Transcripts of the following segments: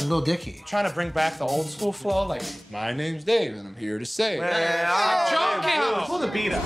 like Lil Dicky. Trying to bring back the old school flow, like, my name's Dave, and I'm here to say. I'm joking! Pull the beat up.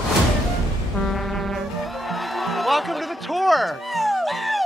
Welcome to the tour.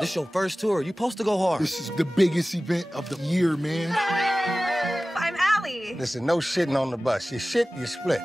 This is your first tour. You supposed to go hard. This is the biggest event of the year, man. I'm Allie. Listen, no shitting on the bus. You shit, you split.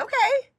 Okay.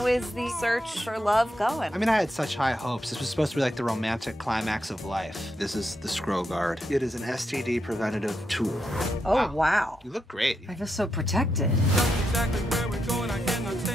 How is the search for love going? I mean, I had such high hopes. This was supposed to be like the romantic climax of life. This is the Scro Guard. It is an STD preventative tool. Oh, wow. You look great. I feel so protected.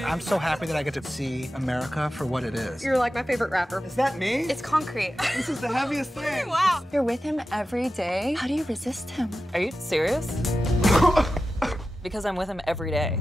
I'm so happy that I get to see America for what it is. You're like my favorite rapper. Is that me? It's concrete. This is the heaviest thing. wow. You're with him every day. How do you resist him? Are you serious? because I'm with him every day.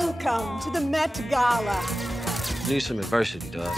Welcome to the Met Gala. Need some adversity, dog.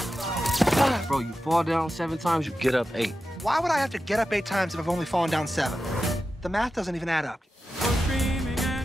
Bro, you fall down seven times, you get up eight. Why would I have to get up eight times if I've only fallen down seven? The math doesn't even add up.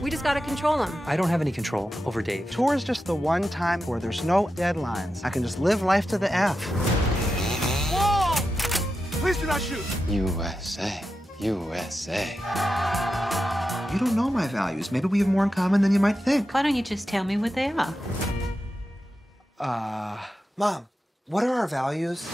We just gotta control him. I don't have any control over Dave. Tour is just the one time where there's no deadlines. I can just live life to the F. Whoa! Please do not shoot. USA. USA. You don't know my values. Maybe we have more in common than you might think. Why don't you just tell me what they are? Uh, Mom, what are our values?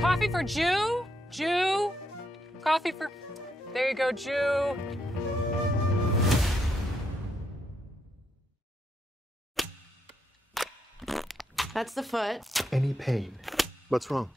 Coffee for Jew? Jew? Coffee for. There you go, Jew. That's the foot. Any pain? What's wrong?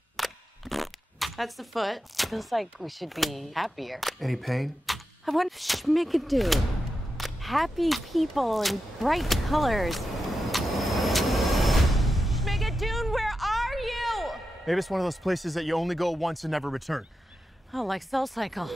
That's the foot. Feels like we should be happier. Any pain? I want Schmigadoon. Happy people and bright colors. Schmigadoon, where are you? Maybe it's one of those places that you only go once and never return. Oh, like Soul Cycle.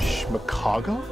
Chicago?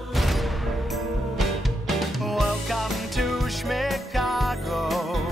Welcome to Chicago.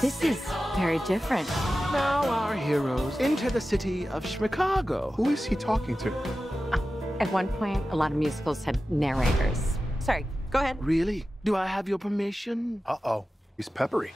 This is very different. Now our heroes enter the city of Chicago. Who is he talking to? Uh, at one point, a lot of musicals had narrators. Sorry, go ahead. Really? Do I have your permission? Uh-oh. He's peppery.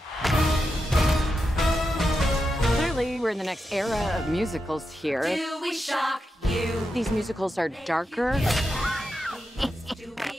Clearly, we're in the next era of musicals here. Do we shock you? These musicals are darker,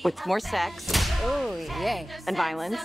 with more sex Oh, yeah. and violence.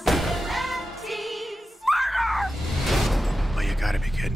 Oh, you gotta be kidding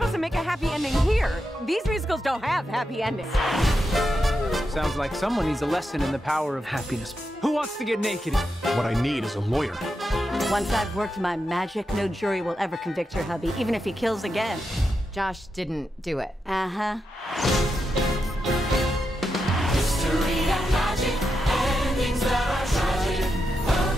supposed to make a happy ending here? These musicals don't have happy endings. Sounds like someone needs a lesson in the power of happiness. Who wants to get naked? What I need is a lawyer. Once I've worked my magic, no jury will ever convict your hubby, even if he kills again. Josh didn't do it. Uh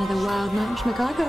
another wild night in Chicago.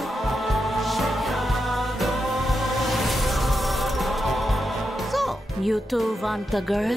So, you two want a girl?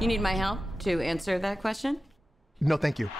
You need my help to answer that question? No, thank you.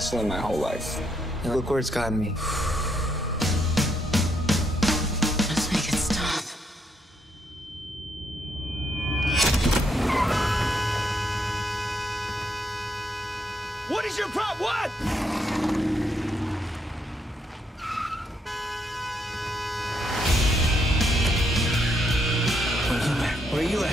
Hustling my whole life. Look where it's gotten me.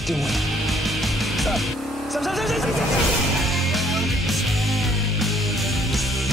What are you doing?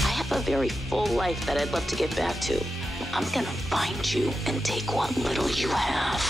I have a very full life that I'd love to get back to. I'm gonna find you and take what little you have.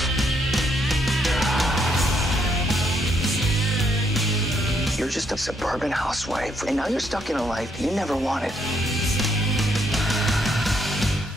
You're just a suburban housewife, and now you're stuck in a life you never wanted.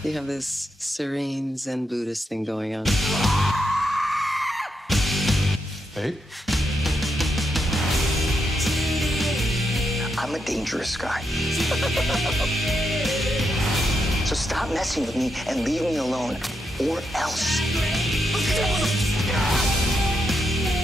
You have this serene Zen Buddhist thing going on. Babe? I'm a dangerous guy. so stop messing with me and leave me alone, or else.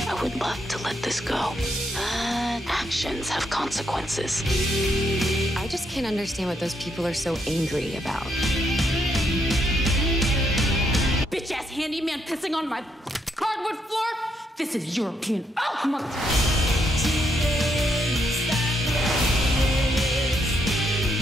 I would love to let this go, but actions have consequences. I just can't understand what those people are so angry about. Bitch ass handyman pissing on my hardwood floor? This is European. Oh, come on.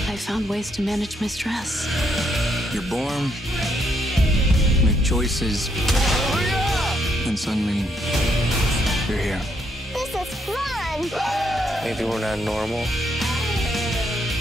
I found ways to manage my stress. You're born, make choices, and suddenly you're here. This is fun! Maybe we're not normal.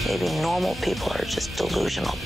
Maybe normal people are just delusional.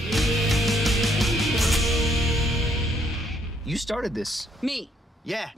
You started this. Me. Yeah.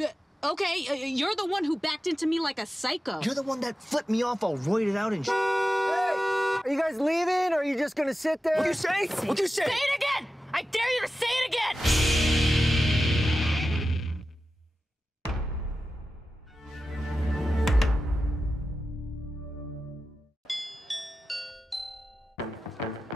Okay, uh, you're the one who backed into me like a psycho. You're the one that flipped me off all roided out and sh- Hey! Are you guys leaving, or are you just gonna sit there? What'd you say? What'd you say? Say it again! I dare you to say it again!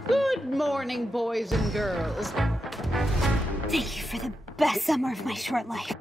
Good morning, boys and girls. Thank you for the best summer of my short life.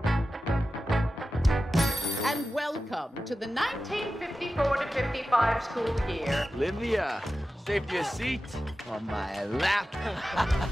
And welcome to the 1954 to 55 school year. Livia, save your seat on my lap.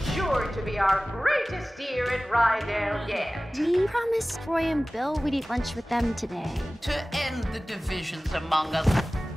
Sure to be our greatest year at Rydell yet. We promised Roy and Bill we'd eat lunch with them today. To end the divisions among us,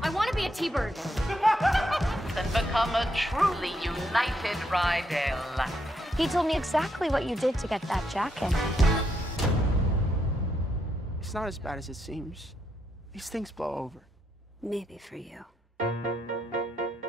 I want to be a T-bird. and become a truly united Rydell. He told me exactly what you did to get that jacket. It's not as bad as it seems. These things blow over. Maybe for you.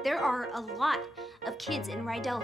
There are a lot of kids in Rydell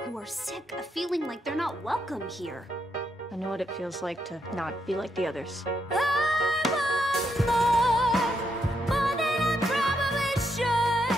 who are sick of feeling like they're not welcome here. I know what it feels like to not be like the others.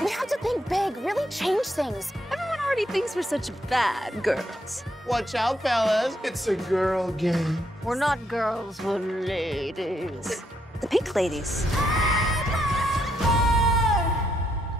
We have to think big, really change things. Everyone already thinks we're such bad girls. Watch out, fellas. It's a girl game. We're not girls, we're ladies. Pink ladies.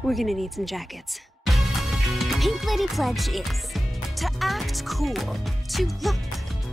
We're gonna need some jackets. Pink Lady Pledge is to act cool, to look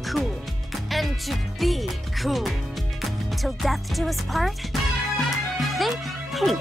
cool, and to be cool. Till death do us part. Think pink.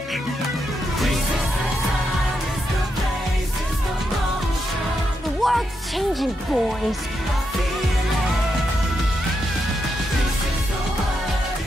The world's changing, boys.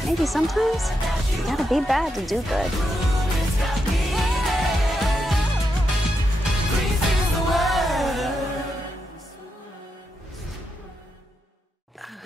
Maybe sometimes you gotta be bad to do good.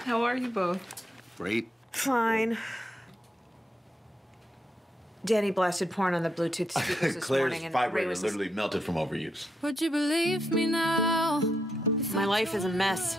How are you both? Great. Fine. Danny blasted porn on the Bluetooth speakers this Claire's morning, and Ray vibrator was literally melted from overuse. Would you believe me now? My life is a mess.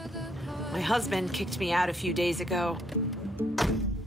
My husband kicked me out a few days ago.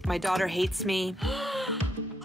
My daughter hates me.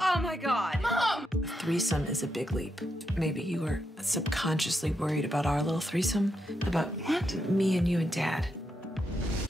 Oh my god! Mom! Threesome is a big leap. Maybe you were subconsciously worried about our little threesome? About what? Me and you and Dad.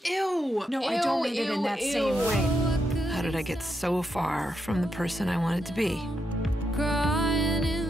Ew! No, I don't mean it in that same way. How did I get so far from the person I wanted to be?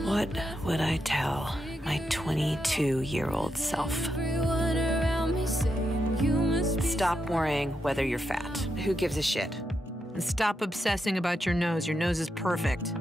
What would I tell my 22 year old self? Stop worrying whether you're fat. Who gives a shit? And stop obsessing about your nose. Your nose is perfect.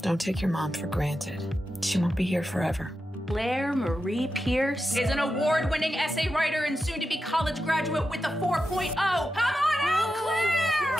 Don't take your mom for granted. She won't be here forever. Claire Marie Pierce is an award winning essay writer and soon to be college graduate with a 4.0. Come on out, Claire!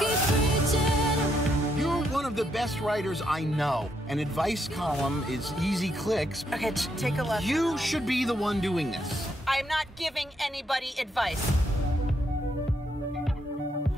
You're one of the best writers I know. An advice column is easy clicks. Okay, take a look. You should be the one doing this. I'm not giving anybody advice.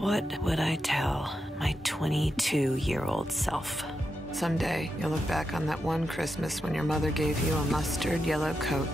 What would I tell my 22 year old self? Someday you'll look back on that one Christmas when your mother gave you a mustard yellow coat.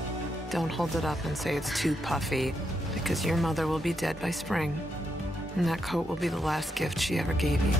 Don't hold it up and say it's too puffy, because your mother will be dead by spring. And that coat will be the last gift she ever gave you.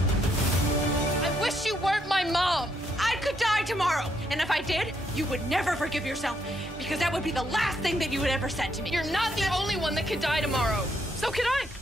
I wish you weren't my mom. I could die tomorrow. And if I did, you would never forgive yourself because that would be the last thing that you would ever said to me. You're not the only one that could die tomorrow. So can I.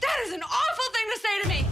That is an awful thing to say to me.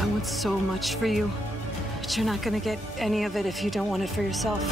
I want so much for you. But you're not gonna get any of it if you don't want it for yourself.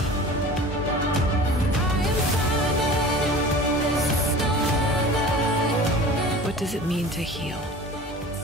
What does it mean to heal?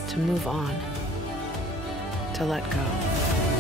To move on? To let go?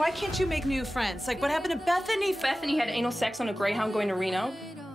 Why can't you make new friends? Like, what happened to Bethany? Bethany had anal sex on a Greyhound going to Reno.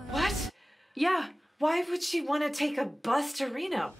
What? Yeah. Why would she want to take a bus to Reno?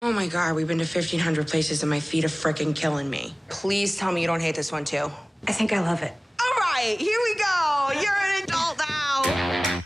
Oh my god, we've been to 1,500 places and my feet are freaking killing me. Please tell me you don't hate this one too. I think I love it. All right, here we go. You're an adult now.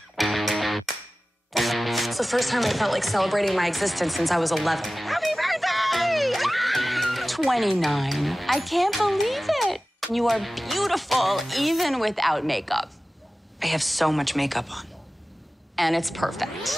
It's the first time I felt like celebrating my existence since I was 11. Happy birthday! 29. I can't believe it. You are beautiful, even without makeup. I have so much makeup on. And it's perfect.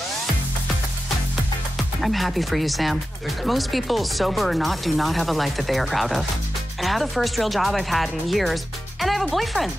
I'm happy for you, Sam. Most people, sober or not, do not have a life that they are proud of. And I have the first real job I've had in years. And I have a boyfriend.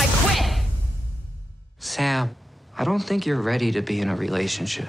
I quit. Sam, I don't think you're ready to be in a relationship.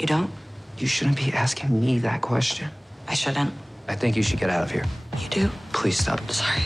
You don't? You shouldn't be asking me that question. I shouldn't. I think you should get out of here. You do? Please stop. Sorry.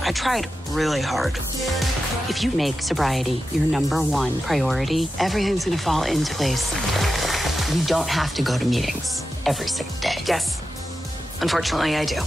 I tried really hard. If you make sobriety your number one priority, everything's gonna fall into place. You don't have to go to meetings every single day. Yes. Unfortunately, I do.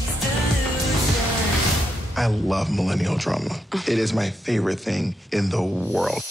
I love millennial drama. It is my favorite thing in the world.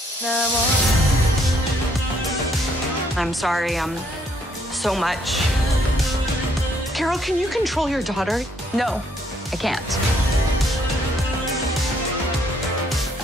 I'm sorry, I'm so much. Carol, can you control your daughter? No, I can't.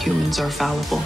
Humans are fallible.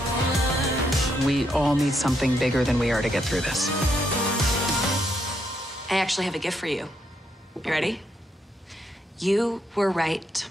We all need something bigger than we are to get through this. I actually have a gift for you. You ready? You were right.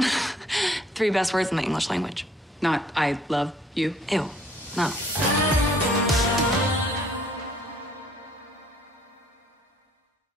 Three best words in the English language. Not I love you. Ew. No.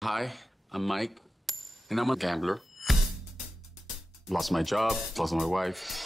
Hi, I'm Mike, and I'm a gambler. Lost my job, lost my wife.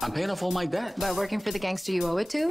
I'm paying off all my debt. By working for the gangster you owe it to?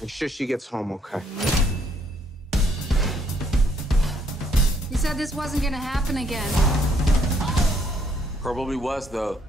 Make sure she gets home, okay? Said this wasn't gonna happen again. Probably was, though.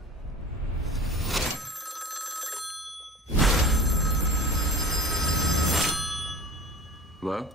Hello?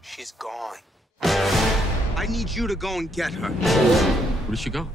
She's gone. I need you to go and get her. Where did she go?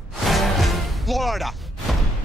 Florida.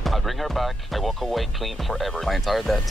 I bring her back. I walk away clean forever. My entire debt.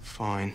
Fine.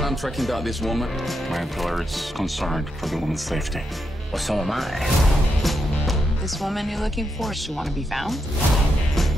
I'm tracking down this woman. My employer is concerned for the woman's safety. Well, so am I. This woman you're looking for, she want to be found?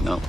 No.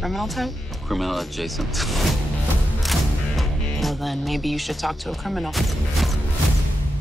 Criminal type? Criminal adjacent. Well, then maybe you should talk to a criminal.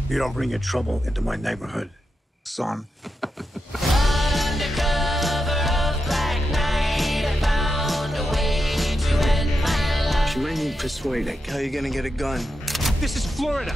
You don't bring your trouble into my neighborhood, son. Persuading. How are you gonna get a gun? This is Florida.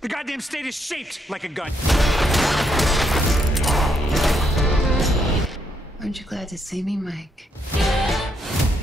The goddamn state is shaped like a gun. Aren't you glad to see me, Mike?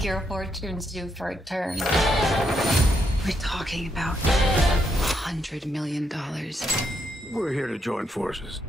Your fortune's due for a turn. We're talking about a hundred million dollars. We're here to join forces.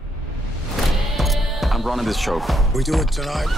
I'm running this show. We do it tonight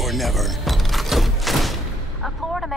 or never.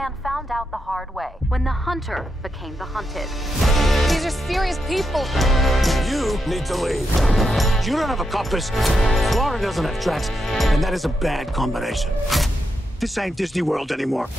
A man found out the hard way when the hunter became the hunted. These are serious people. You need to leave. You don't have a compass. Florida doesn't have tracks, and that is a bad combination. This ain't Disney World anymore.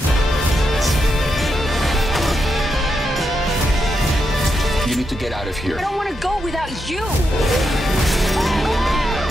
You need to get out of here. I don't want to go without you.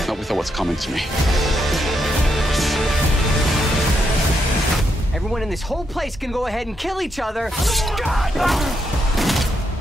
Not without what's coming to me. Everyone in this whole place can go ahead and kill each other.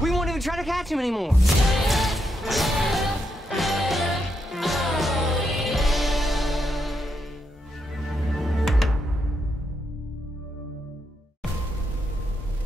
We won't even try to catch him anymore.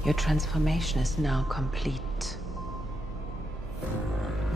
Your transformation is now complete.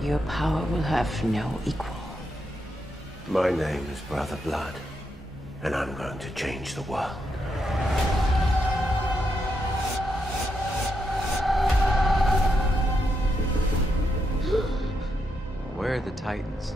Your power will have no equal. My name is Brother Blood, and I'm going to change the world. Titans?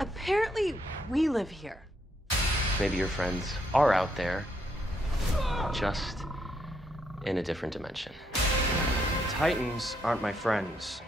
Apparently, we live here. Maybe your friends are out there, just in a different dimension. Titans aren't my friends.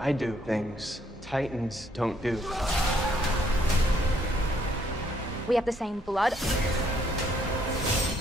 I do things Titans don't do. We have the same blood.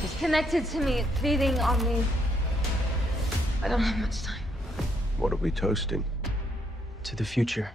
He's connected to me, feeding on me. I don't have much time. What are we toasting? To the future.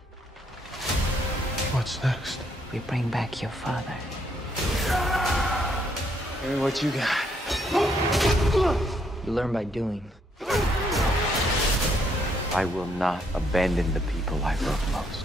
What's next? We bring back your father. Hey, what you got? You learn by doing. I will not abandon the people I love most.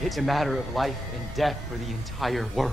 It's a matter of life and death for the entire world.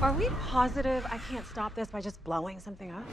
Are we positive I can't stop this by just blowing something up?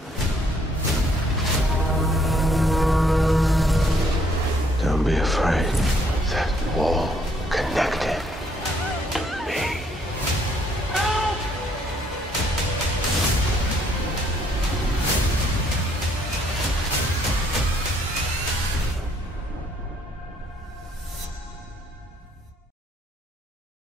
Don't be afraid. That wall connected to me.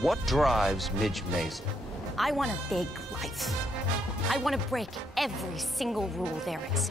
What drives Midge Maisel? I want a big life. I want to break every single rule there is.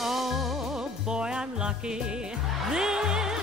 Oh, boy, I'm lucky.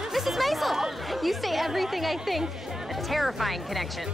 This Mrs. Maisel! You say everything I think. A terrifying connection.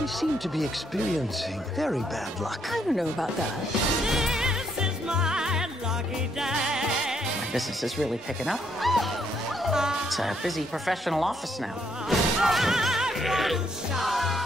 You seem to be experiencing very bad luck. I don't know about that. This is my lucky day. My business is really picking up. It's a busy professional office now.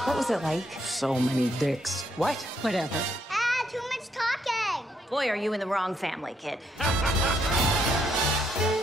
What was it like? So many dicks. What? Whatever. Ah, too much talking. Boy, are you in the wrong family, kid.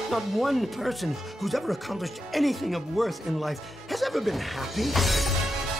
Not one person who's ever accomplished anything of worth in life has ever been happy.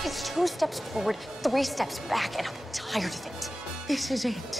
It's two steps forward, three steps back, and I'm tired of it. This is it.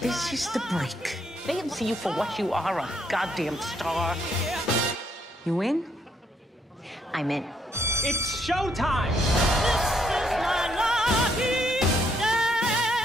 This is the break. They didn't see you for what you are, a goddamn star. You in? I'm in. It's showtime!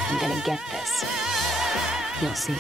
I'm gonna get this. You'll see.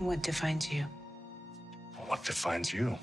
What defines you? What defines you?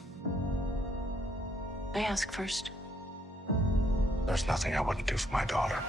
I ask first. There's nothing I wouldn't do for my daughter.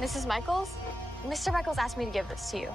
Mrs. Michaels? Mr. Michaels asked me to give this to you.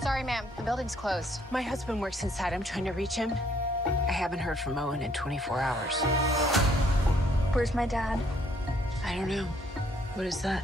Sorry, ma'am. The building's closed. My husband works inside. I'm trying to reach him. I haven't heard from Owen in 24 hours. Where's my dad? I don't know. What is that?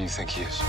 You think he is.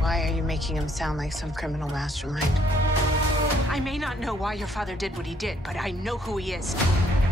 Why are you making him sound like some criminal mastermind? I may not know why your father did what he did, but I know who he is.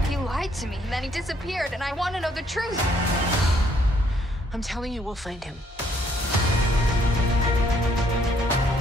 He lied to me, and then he disappeared, and I want to know the truth. I'm telling you, we'll find him.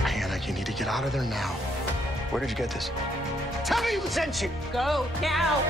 Hannah, you need to get out of there now. Where did you get this? Tell me who sent you. Go now.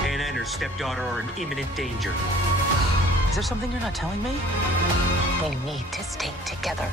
Hannah and her stepdaughter are in imminent danger. Is there something you're not telling me? They need to stay together.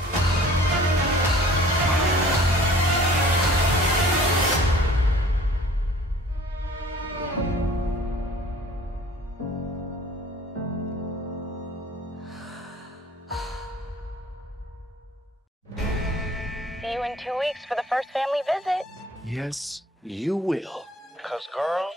See you in two weeks for the first family visit. Yes, you will. Because, girl,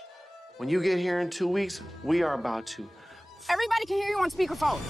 when you get here in two weeks, we are about to. Everybody can hear you on speakerphone.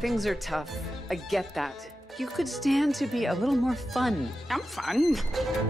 Things are tough. I get that. You could stand to be a little more fun. I'm fun.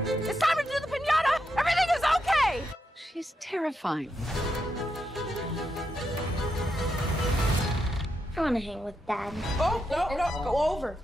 It's time to do the pinata. Everything is okay. She's terrifying. I want to hang with Dad. Oh, no, no, go over.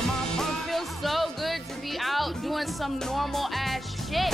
It feels so good to be out doing some normal ass shit.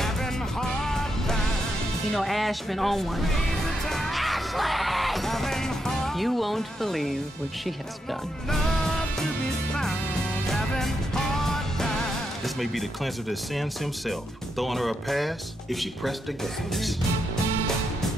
You know Ash been on one. You won't believe what she has done. This may be the cleanser that sins himself, throwing her a pass if she pressed the gas.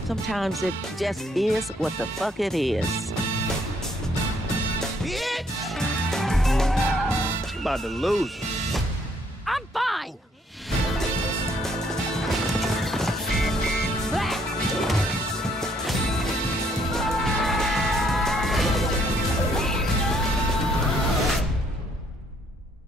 Sometimes it just is what the fuck it is. About to lose. I'm fine.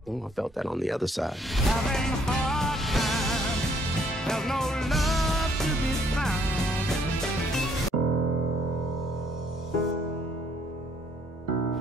Oh, I felt that on the other side.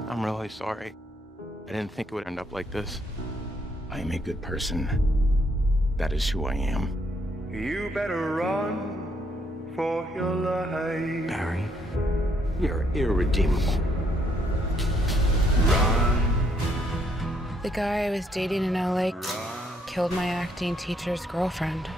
I'm really sorry. I didn't think it would end up like this. I am a good person. That is who I am. You better run for your life. Barry, you're irredeemable. The guy I was dating in LA killed my acting teacher's girlfriend.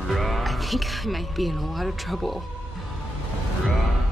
I think I might be in a lot of trouble.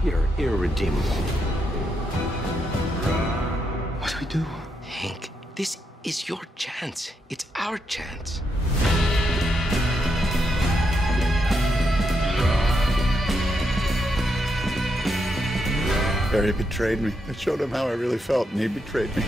You're irredeemable. What do we do? Hank, this is your chance. It's our chance. Barry betrayed me. I showed him how I really felt, and he betrayed me.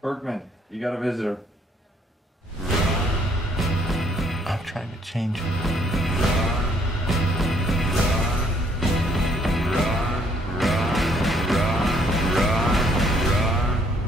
Berkman, you got a visitor. I'm trying to change him.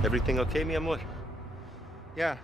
Everything okay, mi amor? Yeah,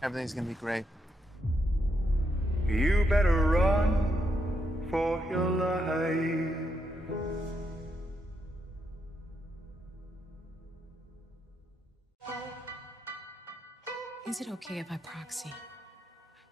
everything's gonna be great. You better run for your life. Is it okay if I proxy?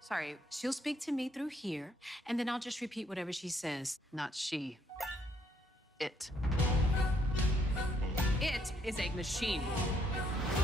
Sorry, she'll speak to me through here, and then I'll just repeat whatever she says. Not she. It. It is a machine.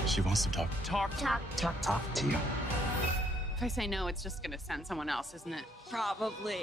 She wants to talk. Talk, talk, Talk, talk to you. If I say no, it's just gonna send someone else, isn't it? Probably.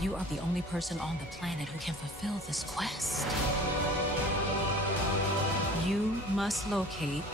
You are the only person on the planet who can fulfill this quest. You must locate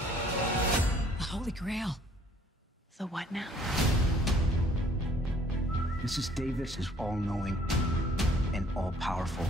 the Holy Grail. The what now? Mrs. Davis is all knowing and all powerful.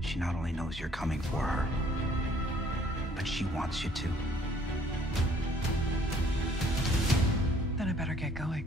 She not only knows you're coming for her, but she wants you to. Then I better get going.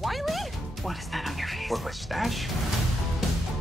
Wiley? What is that on your face? What, my stash?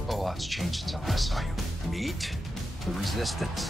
A lot's changed since I last saw you. Meet the resistance.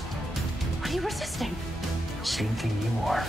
What are you resisting? Same thing you are.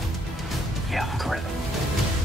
Yeah, algorithm.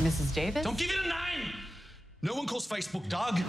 Mrs. Davis? Don't give it a nine! No one calls Facebook dog.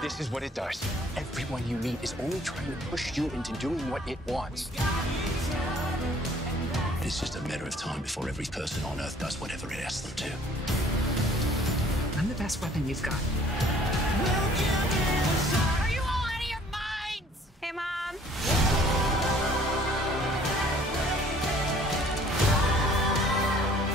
This is what it does. Everyone you meet is only trying to push you into doing what it wants. It's just a matter of time before every person on Earth does whatever it asks them to. I'm the best weapon you've got.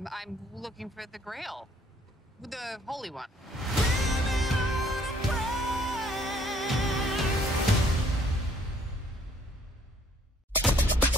Um, I'm looking for the Grail. The Holy One.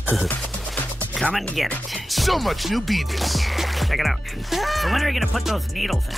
Come and get it. So much new Beavis. Check it out. So when are you gonna put those needles in?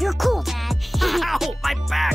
You're cool, Dad. Ow, my back!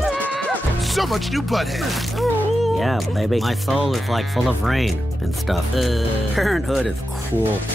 So much new butthead. Yeah, baby. My soul is like full of rain and stuff. Parenthood is cool.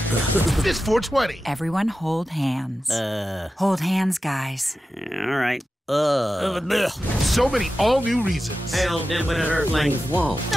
It's 420. Everyone hold hands. Uh. Hold hands, guys. All right. Uh. So many all new reasons. Hail, dimwitted earthlings. Whoa.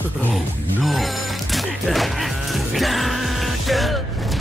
Oh no.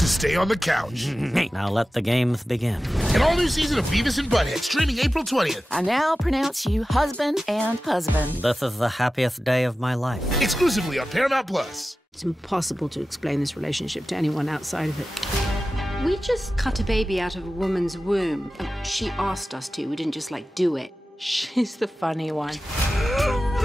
to stay on the couch. Now let the games begin. An all new season of Beavis and Butthead streaming April 20th. I now pronounce you husband and husband. This is the happiest day of my life. Exclusively on Paramount Plus. It's impossible to explain this relationship to anyone outside of it. We just cut a baby out of a woman's womb. She asked us to. We didn't just like do it. She's the funny one.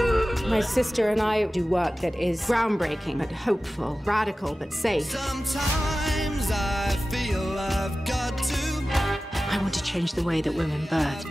My sister and I do work that is groundbreaking, but hopeful, radical, but safe. Sometimes I feel I've got to. I want to change the way that women birth.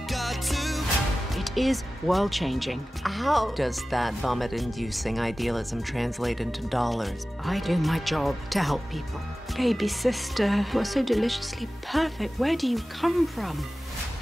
It is world changing. How does that vomit inducing idealism translate into dollars? I do my job to help people. Baby sister, you are so deliciously perfect. Where do you come from?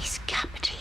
Is capitalism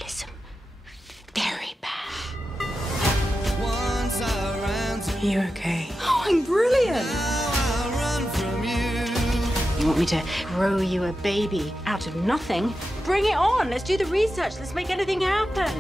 ran to You okay? Oh, I'm brilliant. I run from you. You want me to grow you a baby out of nothing? Bring it on. Let's do the research. Let's make anything happen.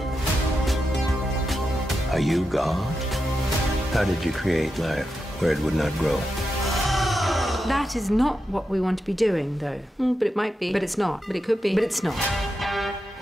Are you God? How did you create life where it would not grow? That is not what we want to be doing, though. Mm, but it might be. But it's not. But it could be. But it's not.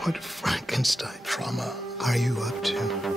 What Frankenstein trauma are you up to?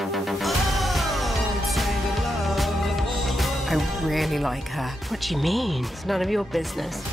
I really like her. What do you mean? It's none of your business.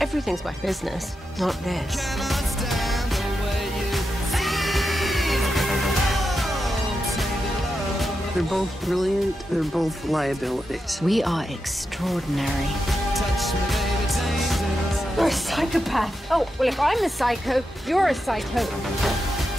Everything's my business, not this. They're both brilliant. They're both liabilities. We are extraordinary. You're a psychopath. Oh, well, if I'm a psycho, you're a psycho.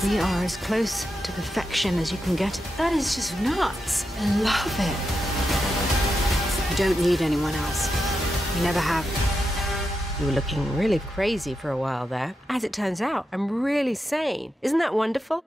We are as close to perfection as you can get. That is just nuts. I love it. You don't need anyone else. You never have. You were looking really crazy for a while there. As it turns out, I'm really sane. Isn't that wonderful?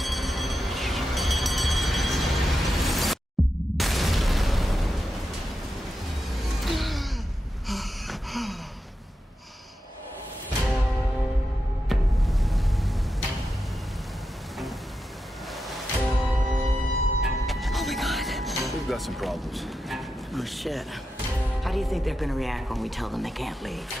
Can't leave?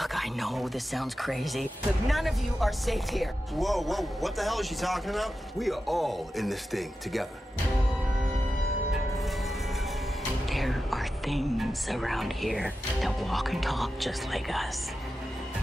Look, I know this sounds crazy, but none of you are safe here. Whoa, whoa, what the hell is she talking about? We are all in this thing together. There are things around here that walk and talk just like us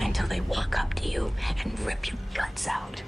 until they walk up to you and rip your guts out.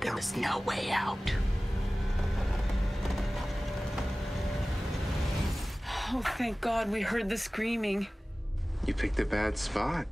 There is no way out. Oh, thank God we heard the screaming. You picked a bad spot.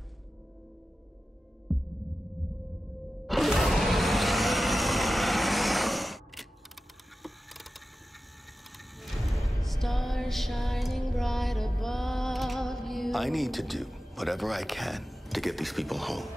Stars shining bright above you. I need to do whatever I can to get these people home.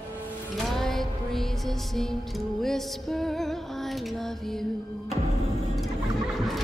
Night breezes seem to whisper, I love you.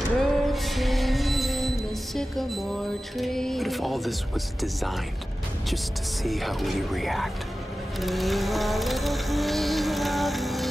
Birds sing in the sycamore tree. What if all this was designed just to see how we react? Dream a little dream of me.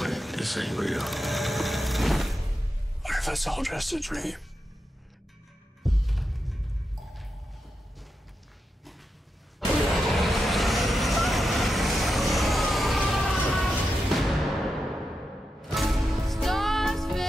What if this ain't real? What if it's all just a dream?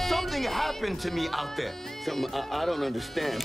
Something happened to me out there. Something I, I don't understand.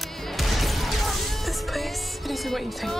This place, it isn't what you think.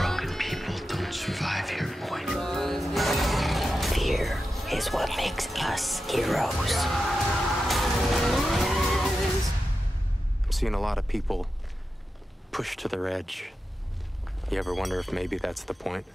Broken people don't survive here, boy. Fear is what makes us heroes. I'm seeing a lot of people pushed to their edge. You ever wonder if maybe that's the point?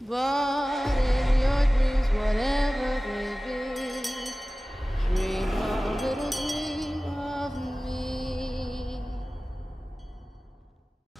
But in your dreams, whatever they be, dream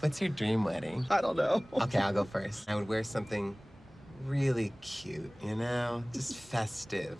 What's your dream wedding? I don't know. Okay, I'll go first. I would wear something really cute, you know? Just festive.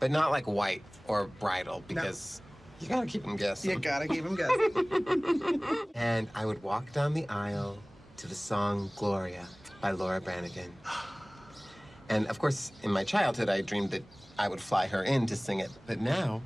But not like white or bridal because you gotta keep them guessing. You gotta keep them guessing. and I would walk down the aisle to the song Gloria by Laura Branigan. And of course, in my childhood, I dreamed that I would fly her in to sing it. But now,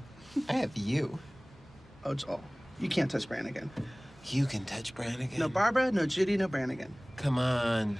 I have you. Oh, it's all. You can't touch Branigan. You can touch Branigan. No Barbara, no Judy, no Branigan. Come on.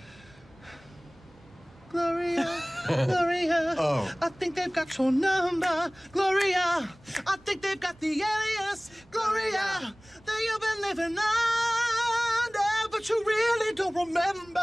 Gloria, Gloria. Oh. I think they've got your number. Gloria, I think they've got the alias. Gloria, that you've been living under, but you really don't remember.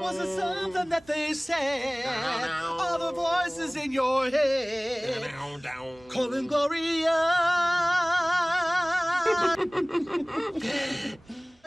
Was it something that they said? All the voices in your head. Calling Gloria.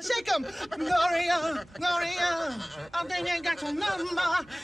Shake 'em, Gloria, Gloria. I think I got your number,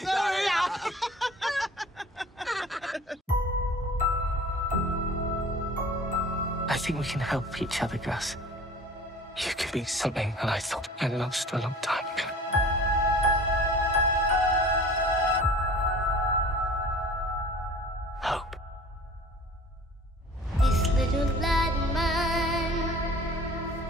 Gloria. I think we can help each other, Gus. You could be something that I thought I lost a long time ago.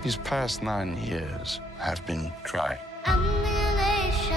These past nine years have been trying. annihilation.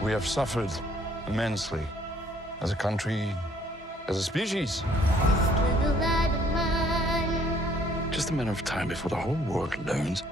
We have suffered immensely as a country, as a species. Little light of mine, Just a matter of time before the whole world learns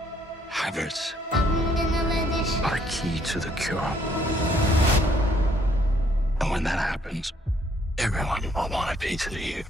hybrids I'm gonna let this are key to the cure. And when that happens, everyone will want a piece of you.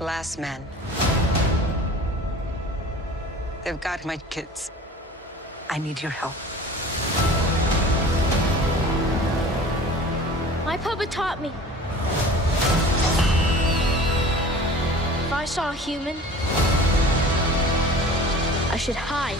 Glass man. They've got my kids. I need your help. My papa taught me. If I saw a human, I should hide.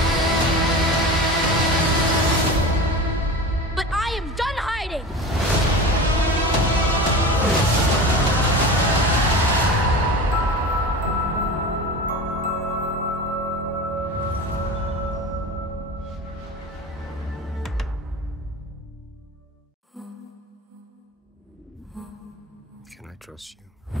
Can I trust you?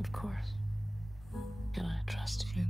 Of course. Can I trust you?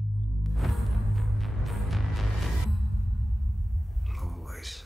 Always.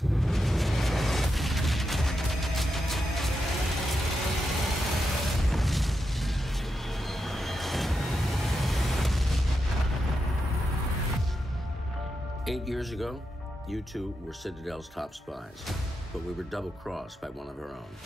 Eight years ago, you two were Citadel's top spies, but we were double crossed by one of our own,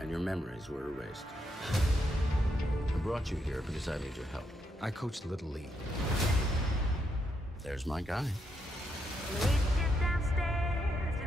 and your memories were erased. I brought you here because I need your help. I coached Little League. There's my guy.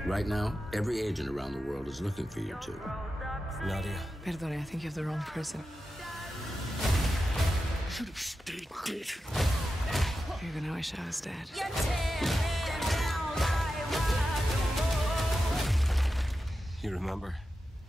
Right now, every agent around the world is looking for you two. Nadia. Perdone, I think you have the wrong person. Should have stayed dead. You're gonna wish I was dead. You remember?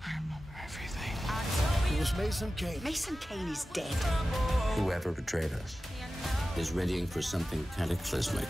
I remember everything. It was Mason Kane. Mason Kane is dead. Whoever betrayed us is readying for something cataclysmic.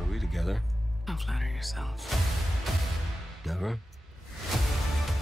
Are we together? Don't flatter yourself. Never.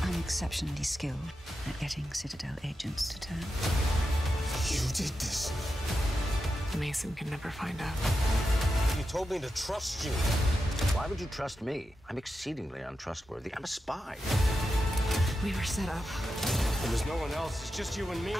I'm exceptionally skilled at getting Citadel agents to turn. You did this. Mason can never find out. You told me to trust you. Why would you trust me? I'm exceedingly untrustworthy. I'm a spy. We were set up. And there's no one else. It's just you and me.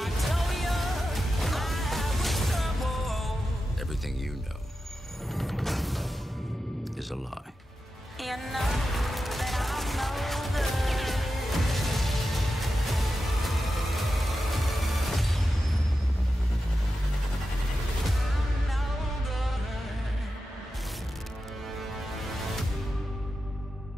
Everything you know is a lie.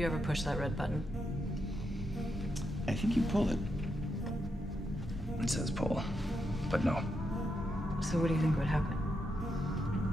You ever push that red button? I think you pull it. It says pull, but no. So what do you think would happen?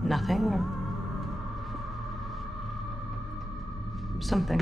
Nothing? Or... something.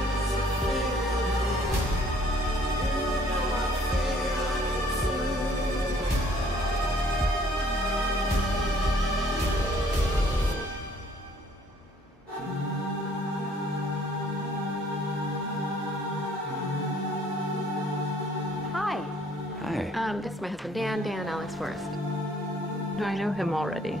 My husband Dan, Dan Alex Forrest. No, I know him already.